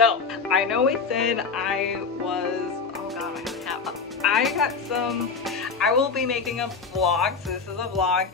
So, I know we said I was, oh god, I have, I got some, I will be making a vlog, so this is a vlog.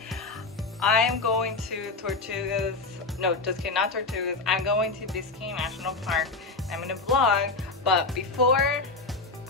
I am going to Tortugas, no, just kidding, not Tortugas. I'm going to Biscayne National Park. I'm gonna vlog, but before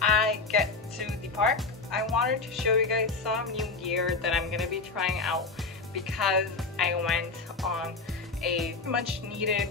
I get to the park, I wanted to show you guys some new gear that I'm gonna be trying out because I went on a much needed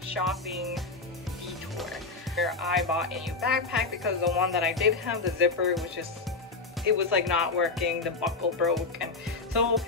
shopping where I bought a new backpack because the one that I did have, the zipper, was just, it was like not working, the buckle broke and so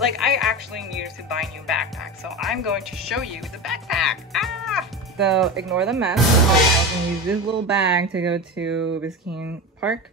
like I actually needed to buy a new backpack. So I'm going to show you the backpack. Ah! So ignore the mess. I can use this little bag to go to Biscayne Park.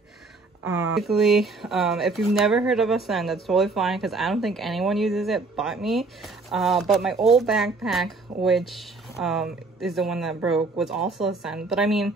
Um, basically, um, if you've never heard of Ascend, that's totally fine because I don't think anyone uses it but me. Uh, but my old backpack, which um, is the one that broke, was also Ascend. But I mean,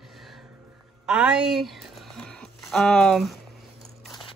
I um,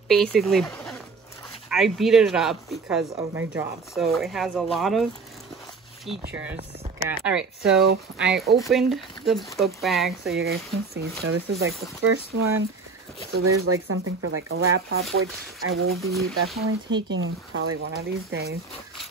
basically I beat it up because of my job. So it has a lot of features. All right, so I opened the book bag so you guys can see. So this is like the first one. So there's like something for like a laptop, which I will be definitely taking probably one of these days.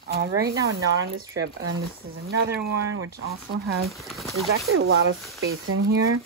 Uh, right now, not on this trip. And then this is another one, which also has, there's actually a lot of space in here.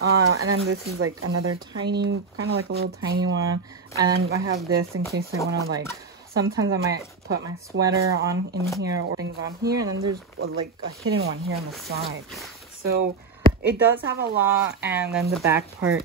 Uh, and then this is like another tiny, kind of like a little tiny one. And I have this in case I want to like, sometimes I might put my sweater on in here or things on here. And then there's like a hidden one here on the side. So it does have a lot. And then the back part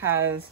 has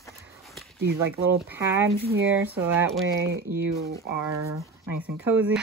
these like little pads here. So that way you are nice and cozy.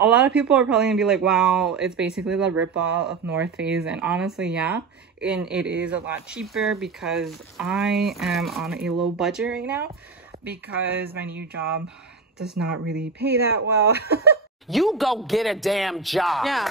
A lot of people are probably gonna be like, wow, it's basically the ripoff of North Face. And honestly, yeah, and it is a lot cheaper because I am on a low budget right now because my new job does not really pay that well. you go get a damn job. Yeah.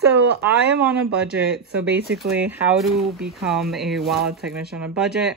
so I am on a budget. So basically how to become a wallet technician on a budget.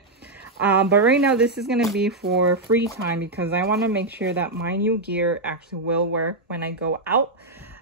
Um, but right now this is going to be for free time because I want to make sure that my new gear actually will work when I go out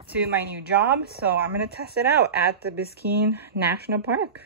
to my new job. So I'm going to test it out at the Biscayne National Park.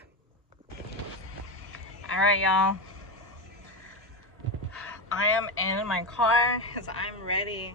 All right, y'all. I am in my car because I'm ready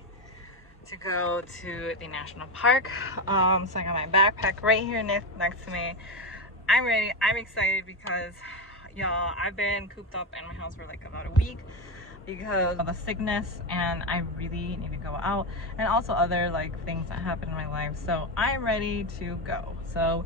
to go to the national park. Um, so I got my backpack right here next, next to me. I'm ready. I'm excited because, y'all, I've been cooped up in my house for like about a week because of the sickness and I really need to go out and also other like things that happen in my life. So I'm ready to go. So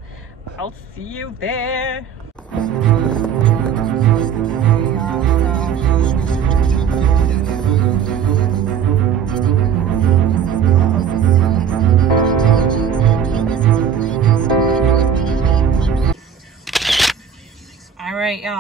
I'll see you there.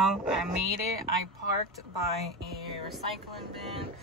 I made it. I parked by a recycling bin.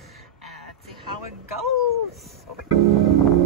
Uh, let's see how it goes.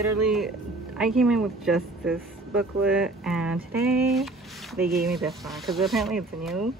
literally, I came in with just this booklet and today they gave me this one because apparently it's new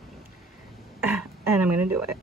and I'm gonna do it.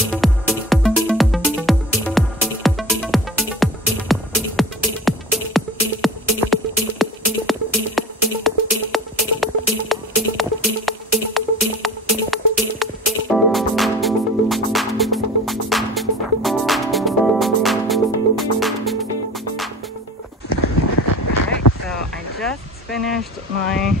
Finished my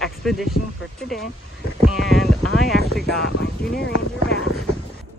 expedition for today and I actually got my junior ranger badge.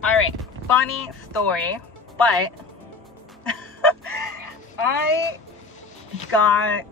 All right, funny story, but I got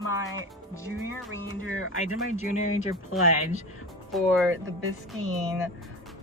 my junior ranger, I did my junior ranger pledge for the Biscayne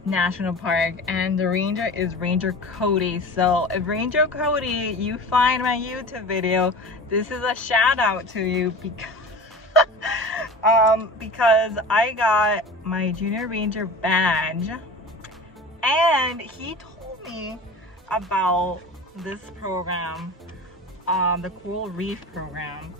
National Park and the ranger is Ranger Cody. So if Ranger Cody, you find my YouTube video, this is a shout out to you because um, because I got my Junior Ranger badge and he told me about this program, um, the Coral Reef program,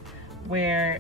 where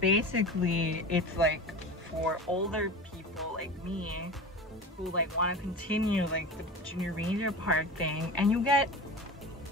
basically it's like for older people like me who like want to continue like the junior ranger park thing and you get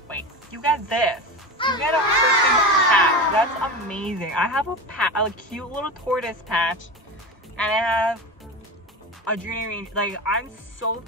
wait you get this. You get a freaking patch. That's amazing. I have a patch a cute little tortoise patch and i have a junior ranger like i'm so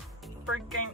freaking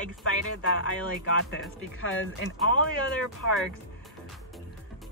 excited that i like got this because in all the other parks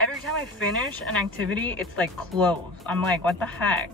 every time i finish an activity it's like closed. I'm like what the heck?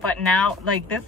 But now like this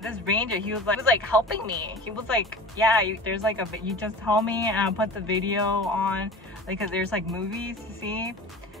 this ranger he was like he was like helping me. He was like yeah you, there's like a you just tell me and i'll put the video on like because there's like movies to see?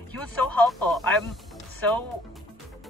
He was so helpful. I'm so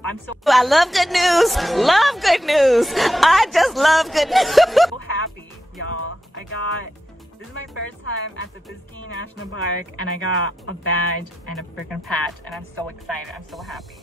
i'm so i love good news. Love good news. I just love good news. So happy y'all. I got this is my first time at the Biscayne National Park and I got a badge and a freaking patch and I'm so excited. I'm so happy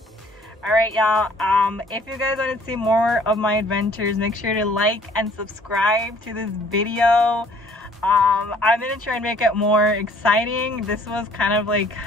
all right y'all um if you guys want to see more of my adventures make sure to like and subscribe to this video. Um i'm gonna try and make it more exciting. This was kind of like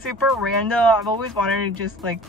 super random. I've always wanted to just like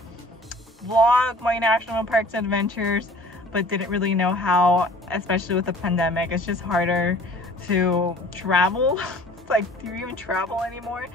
vlog my national parks adventures but didn't really know how especially with the pandemic. It's just harder to travel. It's like do you even travel anymore?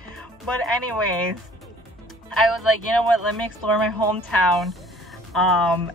But anyways I was like, you know what, let me explore my hometown. Um,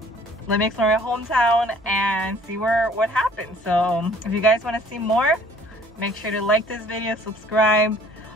let me explore my hometown and see where what happens. So if you guys want to see more, make sure to like this video, subscribe.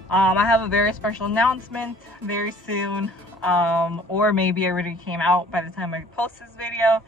Um, I have a very special announcement very soon. Um, or maybe it already came out by the time I post this video.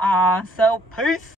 Uh, so peace.